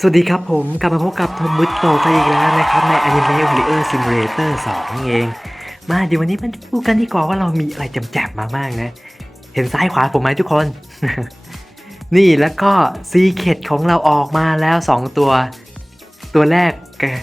สวัสดีครับผม กลับมาพบกับทอมมุตโตไปอีกแล้วนะครับ ใน Anime Warrior Simulator 2นั่นเอง มาเดี๋ยววันนี้มันดูดกันดีกว่าว่าเรามีอะไรจำแจบมามากนะ เห็นซ้ายขวาผมไหมทุกคน นี่แล้วก็ซีเคดของเราออกมาแล้ว 2 ตัว ตัวแรก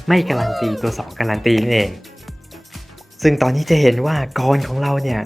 ไม่การันตีตัว 2 การันตีนั่นเอง ซึ่งตอนนี้จะเห็นว่ากรของเราเนี่ย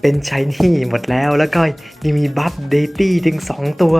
เป็นชายนี่หมดแล้วแล้วก็ยังมีบัฟเดตี้ถึง 2 ตัว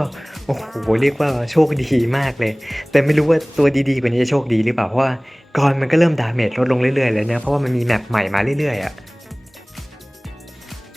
โอ้โหเรียกว่าโชคดีมากเลย แต่ไม่รู้ว่าตัวดีๆกว่านี้จะโชคดีหรือเปล่าเพราะว่ากรมันก็เริ่มดาเมจลดลงเรื่อยๆเลยนะเพราะว่ามันมีแมปใหม่มาเรื่อยๆอะ่ะ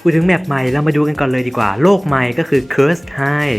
พูดถึงแมปใหม่เรามาดูกันก่อนเลยดีกว่า โลกใหม่ก็คือ Cursed High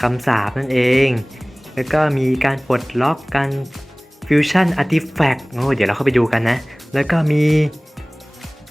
คำสาปนั่นเอง แล้วก็มีการปลดล็อกการ Fusion Artifact โอ้เดี๋ยวเราเข้าไปดูกันนะ แล้วก็มี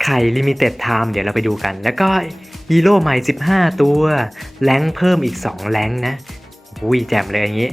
ไข่ Limited Time เดี๋ยวเราไปดูกัน แล้วก็ฮีโร่ใหม่ 15 ตัว แรงเพิ่มอีก 2 แรงนะ อุ้ยแจ่มเลยอย่างนี้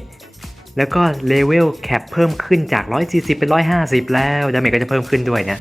แล้วก็เลเวลแคปเพิ่มขึ้นจาก 140 เป็น 150 แล้วดาเมจก็จะเพิ่มขึ้นด้วยนะ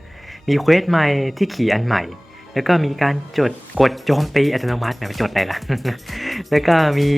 มีเควสใหม่ที่ขี่อันใหม่ แล้วก็มีการจดกดโจมตีอัตโนมัติแหมจดอะไรล่ะ แล้วก็มี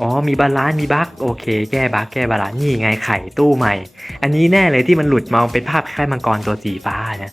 อ๋อ มีบาลานซ์มีบั๊กโอเค แก้บั๊กแก้บาลานซ์นี่ไงไข่ตู้ใหม่ อันนี้แน่เลยที่มันหลุดมาเป็นภาพคล้ายมังกรตัวสีฟ้านะ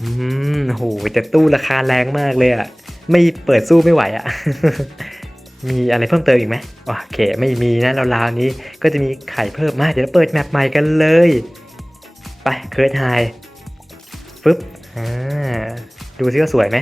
อืมโหแต่ตู้ราคาแรงมากเลยอะไม่เปิดสู้ไม่ไหวอะ มีอะไรเพิ่มเติมอีกไหมโอเค ไม่มีนะราวๆนี้ก็จะมีไข่เพิ่มมาเดี๋ยวเราเปิดแมปใหม่กันเลย ไปเคิร์ดไฮฟึบอ่าดูซิว่าสวยไหม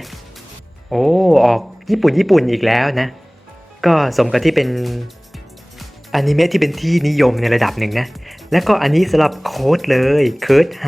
โอ้ออกญี่ปุ่นญี่ปุ่นอีกแล้วนะ ก็สมกับที่เป็นอนิเมะที่เป็นที่นิยมในระดับหนึ่งนะ แล้วก็อันนี้สำหรับโค้ดเลยเคิร์ดไฮ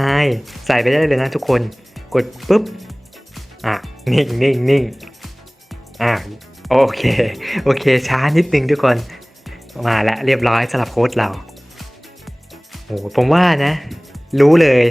ใส่ไปได้เลยนะทุกคน กดปุ๊บ อะ นิ่งนิ่งนิ่งอะ โอเค โอเค ช้านิดนึงทุกคน มาแล้วเรียบร้อยสำหรับโค้ดเราโอ้ผมว่านะ รู้เลย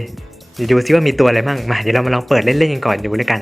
เดี๋ยวดูซิว่ามีตัวอะไรบ้าง มา เดี๋ยวเรามาลองเปิดเล่นๆกันก่อนดูแล้วกัน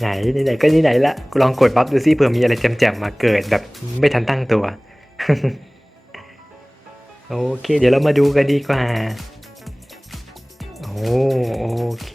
ไหนไหนก็นี่ไหนละ ลองกดบัฟดูซิเผื่อมีอะไรแจ่มๆมาเกิดแบบไม่ทันตั้งตัว โอเค เดี๋ยวเรามาดูกันดีกว่า โอ้โอเค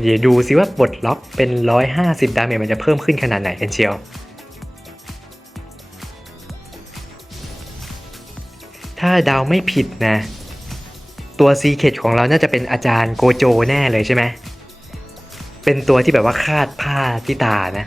เดี๋ยวดูซิว่าปลดล็อกเป็น 150 ดาเมจมันจะเพิ่มขึ้นขนาดไหนกันเชียว ถ้าดาวไม่ผิดนะ ตัวซีเคดของเราน่าจะเป็นอาจารย์โกโจแน่เลยใช่ไหม เป็นตัวที่แบบว่าคาดผ้าที่ตานะ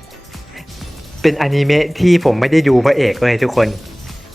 เป็นอนิเมะที่ผมไม่ได้ดูพระเอกเลยทุกคน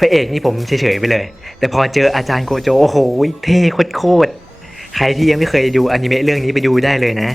พระเอกนี่ผมเฉยๆไปเลย แต่พอเจออาจารย์โกโจโอ้โหเท่โคตรใครที่ยังไม่เคยดูอนิเมะเรื่องนี้ไปดูได้เลยนะ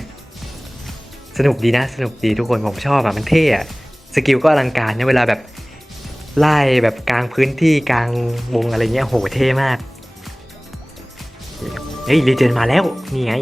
สนุกดีนะ สนุกดีทุกคนผมชอบอะมันเท่อะสกิลก็อลังการเนะเวลาแบบไล่แบบกลางพื้นที่กลางวงอะไรเงี้ยโหเท่มากเฮ้ยรีเจนมาแล้วนี่ไง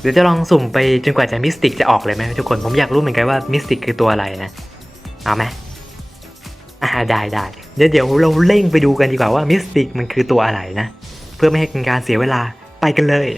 เดี๋ยวจะลองสุ่มไปจนกว่าจะมิสติกจะออกเลยไหมทุกคนผมอยากรู้เหมือนกันว่ามิสติกคือตัวอะไรนะเอาไหมอ่าได้ได้เดี๋ยวเดี๋ยวเราเร่งไปดูกันดีกว่าว่ามิสติกมันคือตัวอะไรนะ เพื่อไม่ให้เป็นการเสียเวลา ไปกันเลย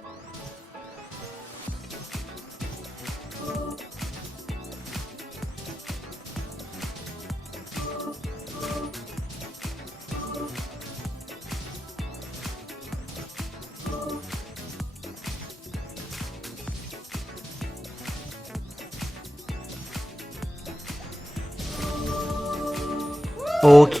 โอเค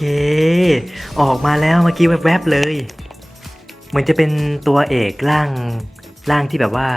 ออกมาแล้วเมื่อกี้แวบๆเลย เหมือนจะเป็นตัวเอกร่างร่างที่แบบว่า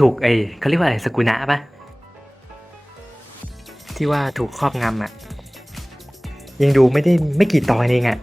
ถูกไอเขาเรียกว่าอะไรสกุณะปะที่ว่าถูกครอบงำอะ่ะ ยังดูไม่ได้ไม่กี่ตอนเองอะ่ะ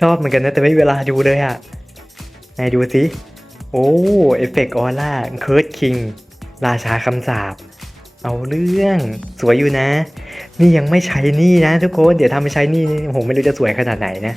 ชอบเหมือนกันนะแต่ไม่มีเวลาดูเลยอะ่ะไหนดูสิโอ้เอฟเฟกต์ออร่าเคิร์ดคิงราชาคำสาป เอาเรื่องสวยอยู่นะ นี่ยังไม่ใช้นี่นะ ทุกคนเดี๋ยวทำไปใช้นี่นี่ผมไม่รู้จะสวยขนาดไหนนะ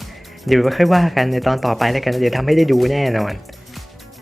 เดี๋ยวค่อยว่ากันในตอนต่อไปแล้วกันเดี๋ยวทำให้ได้ดูแน่นอน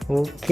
โอเค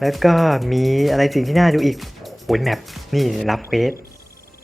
แล้วก็มีอะไรสิ่งที่น่าดูอีกโอ้ยแมปนี่รับเควส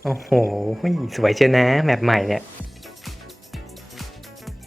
โอ้โหสวยเชียวนะ แมปใหม่เนี่ย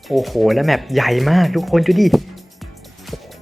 โอ้โห แล้วแมปใหญ่มากทุกคนดูดิโอ้โห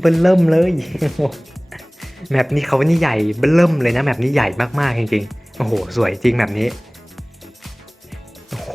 เบิ่เริ่มเลย แมปนี้เขานี่ใหญ่เบิ่มเริ่มเลยนะแมปนี้ใหญ่มากๆจริงๆ โอ้โห สวยจริงแบบนี้ โอ้โห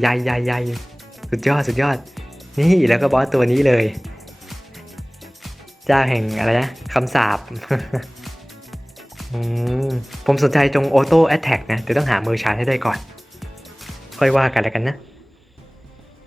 ใหญ่ใหญ่ใหญ่สุดยอดสุดยอด นี่แล้วก็บอสตัวนี้เลยเจ้าแห่งอะไรนะคำสาปผมสนใจตรงออโต้แอ t แทกนะแต่ต้องหามือชาร์จให้ได้ก่อน ค่อยว่ากันแล้วกันนะ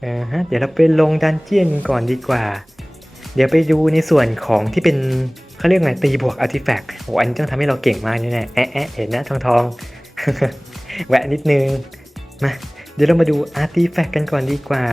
อ่าฮะเดี๋ยวเราไปลงดันเจียนก่อนดีกว่า เดี๋ยวไปดูในส่วนของที่เป็น เขาเรียกไงตีบวกอาร์ติแฟกต์โอ้อันนี้ต้องทำให้เราเก่งมากแน่ๆแอะแอะเห็นนะทองทองแวะนิดนึง มา เดี๋ยวเรามาดูอาร์ติแฟกต์กันก่อนดีกว่า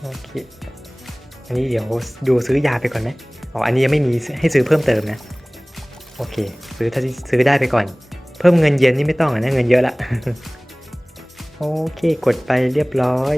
โอเคอันนี้เดี๋ยวดูซื้อยาไปก่อนไหมอ๋ออันนี้ยังไม่มีให้ซื้อเพิ่มเติมนะ โอเค ซื้อถ้าที่ซื้อได้ไปก่อน เพิ่มเงินเย็นนี่ไม่ต้องนะเงินเยอะละโอเค กดไปเรียบร้อย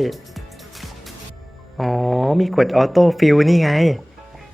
อ๋อ มีกดออโต้ฟิลนี่ไง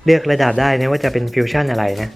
เลือกระดับได้นะว่าจะเป็นฟิวชั่นอะไรนะ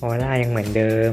ออร่ายังเหมือนเดิม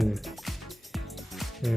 อื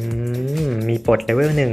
ม มีปลดเลเวลหนึ่ง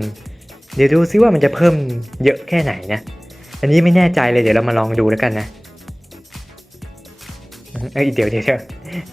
เดี๋ยวดูซิว่ามันจะเพิ่มเยอะแค่ไหนนะ อันนี้ไม่แน่ใจเลยเดี๋ยวเรามาลองดูแล้วกันนะ เอ้ยเดี๋ยวเดี๋ยวเดี๋ยว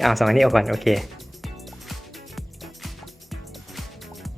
เอาสองอันนี้ออกก่อน โอเค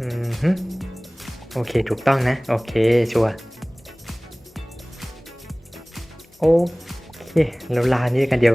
อืมโอเค ถูกต้องนะ โอเค ชัวโอ เคเราลานี้กันเดี๋ยว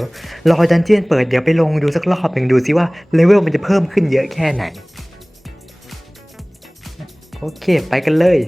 รอดันเจียนเปิดเดี๋ยวไปลงดูสักรอบหนึ่งดูซิว่าเลเวลมันจะเพิ่มขึ้นเยอะแค่ไหน โอเคไปกันเลย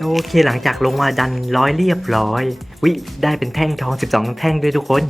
โอเคหลังจากลงมาดันร้อยเรียบร้อย วิได้เป็นแท่งทอง 12 แท่งด้วยทุกคน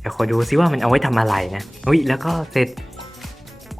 เดี๋ยวขอดูซิว่ามันเอาไว้ทำอะไรนะวิแล้วก็เสร็จ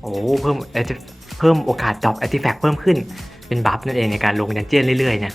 โอ้เพิ่มเอ่อจเพิ่มโอกาสดอกอาร์ติแฟกต์เพิ่มขึ้นเป็นบัฟนั่นเองในการลงดันเจียนเรื่อยๆนะ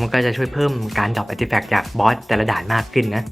มันก็จะช่วยเพิ่มการดรอปอาร์ติแฟกต์จากบอสแต่ละด่านมากขึ้นนะ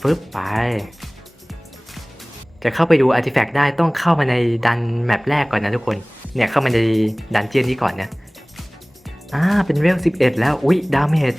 ฟึบไป จะเข้าไปดูอาร์ติแฟกต์ได้ต้องเข้ามาในดันแมปแรกก่อนนะทุกคน เนี่ยเข้ามาในดันเจียนนี้ก่อนนะอ่าเป็นเวล 11 แล้ว อุ๊ย ดาเมจ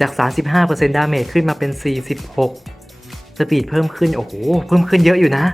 จาก 35%ดาเมจขึ้นมาเป็น 46 สปีดเพิ่มขึ้น โอ้โห เพิ่มขึ้นเยอะอยู่นะ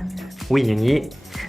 อุ๊ย อย่างนี้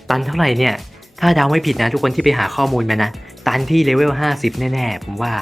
ตันเท่าไหร่เนี่ย ถ้าดาวไม่ผิดนะ ทุกคนที่ไปหาข้อมูลมานะ ตันที่เลเวล 50 แน่ ๆ ผมว่า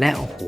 และโอ้โห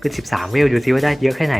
ขึ้น 13 เวลดูซิว่าได้เยอะแค่ไหน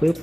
ปึ๊บ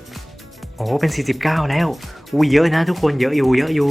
โอ้โหเป็น 49 แล้วอุ้ยเยอะนะทุกคนเยอะอยู่เยอะอยู่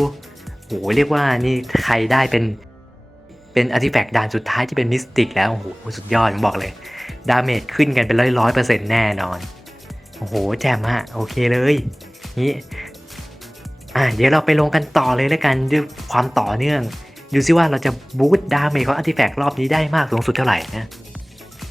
โอ้โหเรียกว่านี่ใครได้เป็นเป็นอาร์ติแฟกต์ด่านสุดท้ายที่เป็นมิสติกแล้วโอ้โหสุดยอดผมบอกเลย ดาเมจขึ้นกันเป็นร้อยร้อยเปอร์เซ็นต์แน่นอน โอ้โห แจ่มฮะ โอเคเลยนี่อะเดี๋ยวเราไปลงกันต่อเลยแล้วกันด้วยความต่อเนื่อง ดูซิว่าเราจะบูตดาเมจของอาร์ติแฟกต์รอบนี้ได้มากสูงสุดเท่าไหร่นะ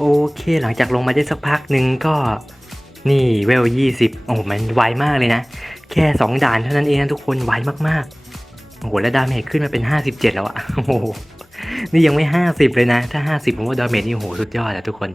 โอเคหลังจากลงมาได้สักพักหนึ่งก็นี่เวลยี่สิบโอ้โหมันไวมากเลยนะ แค่สองด่านเท่านั้นเองนะทุกคนไวมากๆ โอ้โหแล้วดาเมจขึ้นมาเป็นห้าสิบเจ็ดแล้วอะโอ้โหนี่ยังไม่ 50 เลยนะ ถ้า 50ผมว่าดาเมจนี่โหสุดยอดอะทุกคน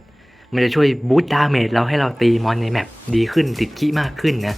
มันจะช่วยบูตดาเมจเราให้เราตีมอนในแมปดีขึ้นติดขี้มากขึ้นนะ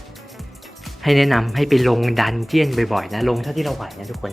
ให้แนะนำให้ไปลงดันเจียนบ่อยๆนะ ลงเท่าที่เราไหวนะทุกคน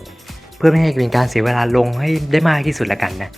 เพื่อไม่ให้เป็นการเสียเวลาลงให้ได้มากที่สุดละกันนะ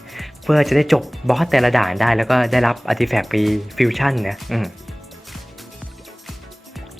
เพื่อจะได้จบบอสแต่ละด่านได้แล้วก็ได้รับอาร์ติแฟกต์ไปฟิวชั่นนะอืม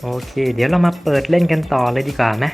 โอเค เดี๋ยวเรามาเปิดเล่นกันต่อเลยดีกว่าไหม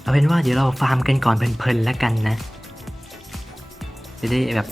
เอาเป็นว่าเดี๋ยวเราฟาร์มกันก่อนเพลินๆแล้วกันนะ จะได้แบบ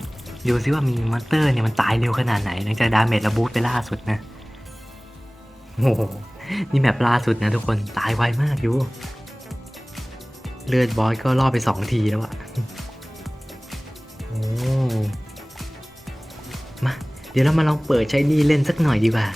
ดูซิว่ามีมอนเตอร์เนี่ยมันตายเร็วขนาดไหนหลังจากดาเมจระบูตไปล่าสุดนะโอ้โหนี่แมปล่าสุดนะทุกคนตายไวมากอยู่ เลือดบอสก็ล่อไปสองทีแล้วอะโอ้มา เดี๋ยวเรามาลองเปิดใช้นี่เล่นสักหน่อยดีกว่า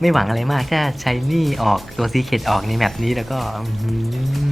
ไม่หวังอะไรมากแค่ใช้นี่ออกตัวซีเคดออกในแมปนี้แล้วก็อื้อหื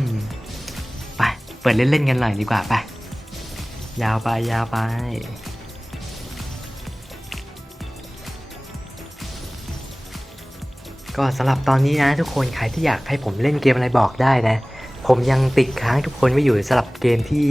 อไป เปิดเล่นๆกันหน่อยดีกว่าไป ยาวไปยาวไปก็สำหรับตอนนี้นะทุกคนใครที่อยากให้ผมเล่นเกมอะไรบอกได้นะ ผมยังติดค้างทุกคนไว้อยู่สำหรับเกมที่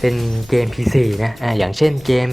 เป็นเกม PC นะอ่าอย่างเช่นเกม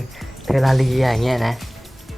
เทราเรียอย่างเงี้ยนะ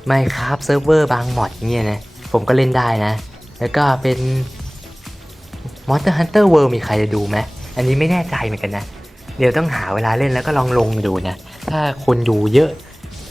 Minecraft Server บางมอดเงี้ยนะผมก็เล่นได้นะ แล้วก็เป็น Monster Hunter World มีใครจะดูไหมอันนี้ไม่แน่ใจเหมือนกันนะ เดี๋ยวต้องหาเวลาเล่นแล้วก็ลองลงดูนะ ถ้าคนดูเยอะ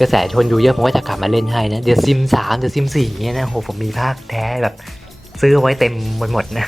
กระแสชนดูเยอะผมก็จะกลับมาเล่นให้นะ เดี๋ยวซิมสามเดี๋ยวซิมสี่เงี้ยนะโหผมมีภาคแท้แบบ ซื้อไว้เต็มหมดหมดนะ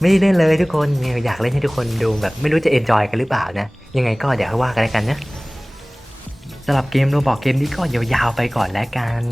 ไม่ได้เล่นเลยทุกคนอยากเล่นให้ทุกคนดูแบบไม่รู้จะเอนจอยกันหรือเปล่านะ ยังไงก็เดี๋ยวค่อยว่ากันแล้วกันนะสำหรับเกมโรบอกเกมนี้ก็ยาวๆไปก่อนแล้วกัน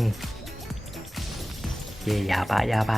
เยยาวไปยาวไป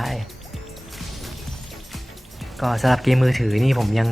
ก็สำหรับเกมมือถือนี่ผมยัง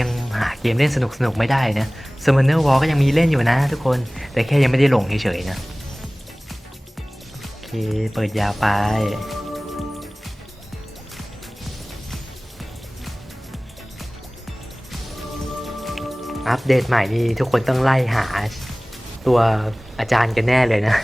ยังหาเกมเล่นสนุกสนุกๆไม่ได้นะ s u m m o n e r War ก็ยังมีเล่นอยู่นะทุกคน แต่แค่ยังไม่ได้ลงเฉยๆนะ โอเค เปิดยาวไป อัปเดตใหม่นี่ทุกคนต้องไล่หา ตัวอาจารย์กันแน่เลยนะ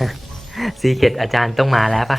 ซีเ e ตอาจารย์ต้องมาแล้วปะ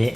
นี้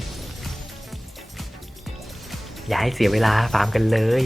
อย่าให้เสียเวลาฟาร์มกันเลย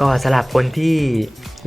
ก็สำหรับคนที่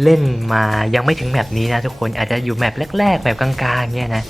เล่นมายังไม่ถึงแมปนี้นะทุกคนอาจจะอยู่แมปแรกๆแบบกลางๆเนี่ยนะ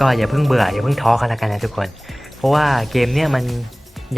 ก็อย่าเพิ่งเบื่ออย่าเพิ่งท้อกันละกันนะทุกคน เพราะว่าเกมเนี่ยมัน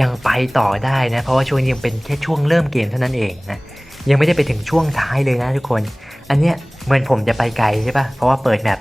ยังไปต่อได้นะ เพราะว่าช่วงนี้ยังเป็นแค่ช่วงเริ่มเกมเท่านั้นเองนะ ยังไม่ได้ไปถึงช่วงท้ายเลยนะทุกคน อันเนี้ยเหมือนผมจะไปไกลใช่ปะเพราะว่าเปิดแมป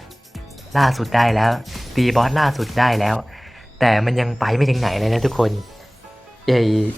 ล่าสุดได้แล้วตีบอสล่าสุดได้แล้ว แต่มันยังไปไม่ถึงไหนเลยนะทุกคนไอ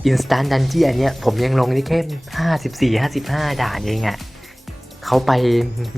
อินสแตนดันจี้อันเนี้ยผมยังลงได้แค่ห้าสิบสี่ห้าสิบห้าด่านเองอะ่ะเขาไป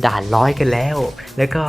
ด่านร้อยกันแล้ว แล้วก็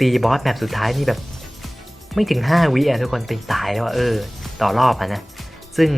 ตีบอสแมปสุดท้ายนี่แบบ ไม่ถึง5วิอะทุกคนตีตายแล้วเออ ต่อรอบอะนะ ซึ่ง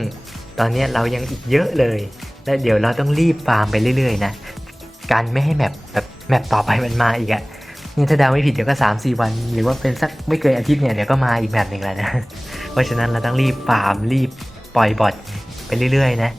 ตอนเนี้ยเรายังอีกเยอะเลย และเดี๋ยวเราต้องรีบฟาร์มไปเรื่อยๆนะการไม่ให้แมปแบบแมปต่อไปมันมาอีกอะนี่ถ้าดาวไม่ผิดเดี๋ยวก็3 4วัน หรือว่าเป็นสักไม่เกินอาทิตย์เนี่ยเดี๋ยวก็มาอีกแมปหนึ่งแล้วนะเพราะฉะนั้นเราต้องรีบฟาร์มรีบปล่อยบอทไปเรื่อยๆนะ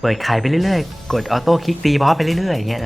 เปิดขายไปเรื่อยๆ กดออโต้คลิกตีบอสไปเรื่อยๆอย่างเงี้ย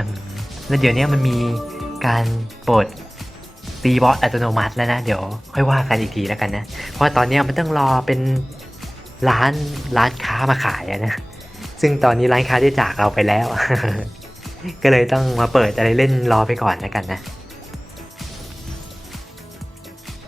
แล้วเดี๋ยวนี้มันมีการปลดตีบอสอัตโนมัติแล้วนะ เดี๋ยวค่อยว่ากันอีกทีแล้วกันนะ เพราะตอนนี้มันต้องรอเป็นร้านร้านค้ามาขายอะนะ ซึ่งตอนนี้ร้านค้าได้จากเราไปแล้ว ก็เลยต้องมาเปิดอะไรเล่นรอไปก่อนแล้วกันนะ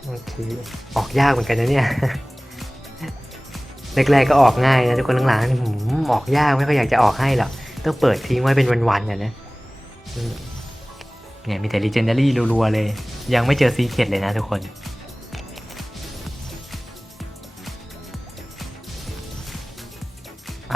โอเคออกยากเหมือนกันนะเนี่ยแรกๆก็ออกง่ายนะทุกคนหลังๆนี่หืมออกยากไม่ค่อยอยากจะออกให้หรอกต้องเปิดทิ้งไว้เป็นวันๆอะนะเนี่ยมีแต่ Legendary รัวๆเลย ยังไม่เจอซีเค t เลยนะทุกคน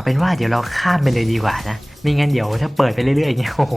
เป็นว่าเดี๋ยวเราข้ามไปเลยดีกว่านะไม่งั้นเดี๋ยวถ้าเปิดไปเรื่อยๆอย่างเงี้ยโอ้โห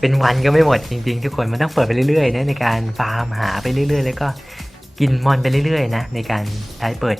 เป็นวันก็ไม่หมดจริงๆ ทุกคนมันต้องเปิดไปเรื่อยๆนะในการฟาร์มหาไปเรื่อยๆ แล้วก็กินมอนไปเรื่อยๆนะในการใช้เปิด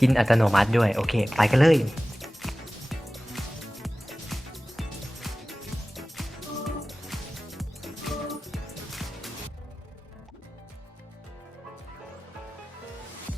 กินอัตโนมัติด้วยโอเค ไปกันเลย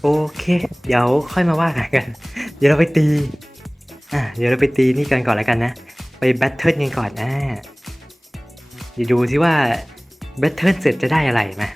โอเค เดี๋ยวค่อยมาว่ากัน เดี๋ยวเราไปตี อะเดี๋ยวเราไปตีนี่กันก่อนแล้วกันนะ ไปแบทเทิลกันก่อนนะเดี๋ยวดูที่ว่าแบทเทิลเสร็จจะได้อะไรมา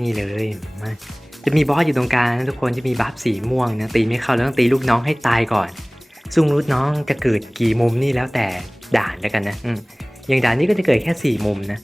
นี่เลยมาจะมีบอสอยู่ตรงกลางนะทุกคนจะมีบัฟสีม่วงนะตีไม่เข้าแล้วต้องตีลูกน้องให้ตายก่อน ซึ่งลูกน้องจะเกิดกี่มุมนี่แล้วแต่ด่านแล้วกันนะอืมอย่างด่านนี้ก็จะเกิดแค่สี่มุมนะ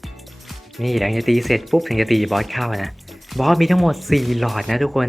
นี่หลังจากตีเสร็จปุ๊บถึงจะตีบอสเข้านะ บอสมีทั้งหมด 4 หลอดนะทุกคน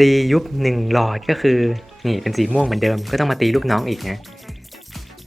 ตียุบ1หลอดก็คือนี่เป็นสีม่วงเหมือนเดิมก็ต้องมาตีลูกน้องอีกนะ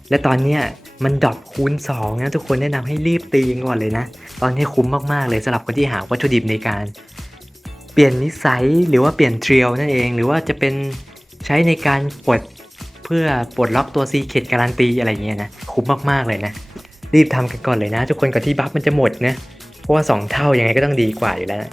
และตอนเนี้ยมันดรอปคูณ2นะทุกคนแนะนำให้รีบตีก่อนเลยนะ ตอนนี้คุ้มมากๆเลยสำหรับคนที่หาวัตถุดิบในการเปลี่ยนนิสัยหรือว่าเปลี่ยนเทรียลนั่นเองหรือว่าจะเป็นใช้ในการปลดเพื่อปลดล็อกตัวซีเคดการันตีอะไรเงี้ยนะคุ้มมากๆเลยนะ รีบทำกันก่อนเลยนะ ทุกคนก่อนที่บัฟมันจะหมดนะเพราะว่าสองเท่ายังไงก็ต้องดีกว่าอยู่แล้วนะ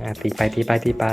อะตีไปตีไปตีไป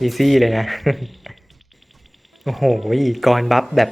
อีซี่เลยนะ โอ้โหกรบัฟแบบ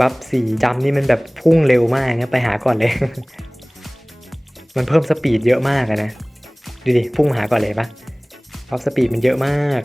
บัฟสีดำนี่มันแบบพุ่งเร็วมากนะไปหาก่อนเลย มันเพิ่มสปีดเยอะมากนะ ดูดิ พุ่งหาก่อนเลยปะบัฟสปีดมันเยอะมาก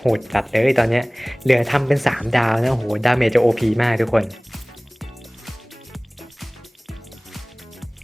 โหดจัดเลยตอนเนี้ย เหลือทำเป็นสามดาวนะ โอ้โห ดาเมจจะโอพีมากทุกคน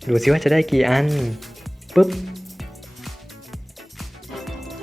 ดูซิว่าจะได้กี่อัน ปุ๊บ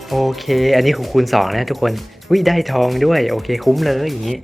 โอเค อันนี้คือคูณ2นะทุกคนวิได้ทองด้วย โอเค คุ้มเลยอย่างนี้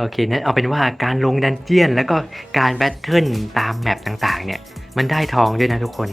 โอเค นั้นเอาเป็นว่าการลงดันเจียน แล้วก็การแบทเทิลตามแมปต่างๆ เนี่ย มันได้ทองด้วยนะทุกคน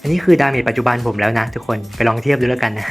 อันนี้คือดาเมจปัจจุบันผมแล้วนะ ทุกคน ไปลองเทียบดูแล้วกันนะ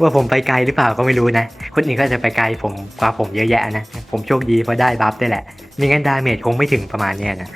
ว่าผมไปไกลหรือเปล่าก็ไม่รู้นะ คนอื่นก็จะไปไกลผมกว่าผมเยอะแยะนะ ผมโชคดีเพราะได้บัฟได้แหละ ไม่งั้นดาเมจคงไม่ถึงประมาณนี้นะ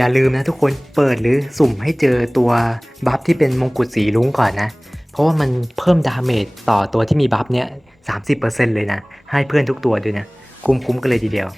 อย่าลืมนะทุกคนเปิดหรือสุ่มให้เจอตัวบัฟที่เป็นมงกุฎสีลุ้งก่อนนะ เพราะว่ามันเพิ่มดาเมจต่อตัวที่มีบัฟเนี้ย30%เปอร์เซ็นต์เลยนะ ให้เพื่อนทุกตัวด้วยนะ คุ้มๆกันเลยทีเดียว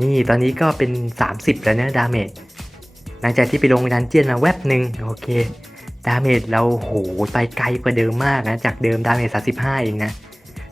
นี่ตอนนี้ก็เป็น 30 แล้วนะดาเมจหลังจากที่ไปลงดันเจียนมาแวบหนึ่งโอเคดาเมจเราโหไปไกลกว่าเดิมมากนะ จากเดิมดาเมจ35 เองนะ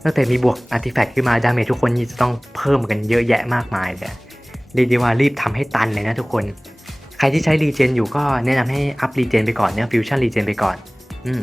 ตั้งแต่มีบวกอาร์ติแฟกต์ขึ้นมาดาเมจทุกคนนี่จะต้องเพิ่มกันเยอะแยะมากมายเลย เรียกได้ว่ารีบทำให้ตันเลยนะทุกคน ใครที่ใช้รีเจนอยู่ก็แนะนำให้อัพรีเจนไปก่อนเนี่ยฟิวชั่นรีเจนไปก่อน อืม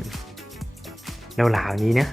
แล้วหลาวนี้นะ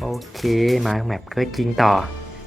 โอเคมาแมปเคิร์ดจริงต่อ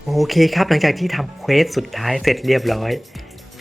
โอเคครับหลังจากที่ทำเควสสุดท้ายเสร็จเรียบร้อย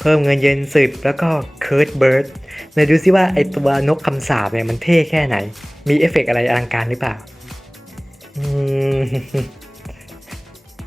เพิ่มเงินเย็นสิบแล้วก็เคิร์ดเบิร์ดไหนดูซิว่าไอตัวนกคำสาบเนี่ยมันเท่แค่ไหน มีเอฟเฟกต์อะไรอลังการหรือเปล่า อืม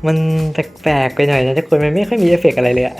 มันแปลกๆไปหน่อยนะทุกคนมันไม่ค่อยมีเอฟเฟกต์อะไรเลยอะ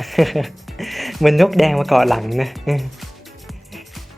เหมันนกแดงมาเกาะหลังนะ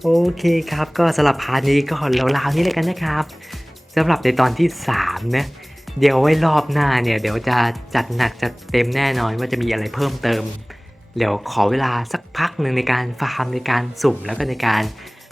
โอเคครับ ก็สำหรับพาร์ทนี้ก็ราวๆนี้เลยกันนะครับสำหรับในตอนที่3นะเดี๋ยวไว้รอบหน้าเนี่ย เดี๋ยวจะจัดหนักจัดเต็มแน่นอนว่าจะมีอะไรเพิ่มเติม เดี๋ยวขอเวลาสักพักหนึ่งในการฟาร์มในการสุ่มแล้วก็ในการ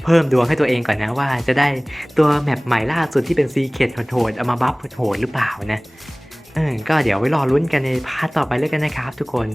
เพิ่มดวงให้ตัวเองก่อนนะว่าจะได้ตัวแมปใหม่ล่าสุดที่เป็นซีเคทโหดๆเอามาบัฟโหดหรือเปล่านะ ก็เดี๋ยวไว้รอลุ้นกันในพาร์ทต่อไปแล้วกันนะครับ ทุกคน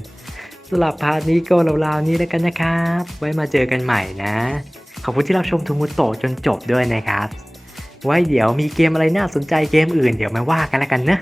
สำหรับพาร์ทนี้ก็ราวๆนี้แล้วกันนะครับ ไว้มาเจอกันใหม่นะ ขอบคุณที่รับชมทูมุโตจนจบด้วยนะครับ ไว้เดี๋ยวมีเกมอะไรน่าสนใจเกมอื่นเดี๋ยวมาว่ากันแล้วกันนะ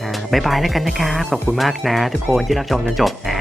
อ่าบายบายแล้วกันนะครับ ขอบคุณมากนะ ทุกคนที่รับชมจนจบนะ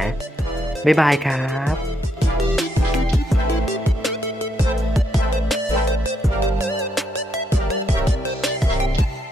บ๊ายบายครับ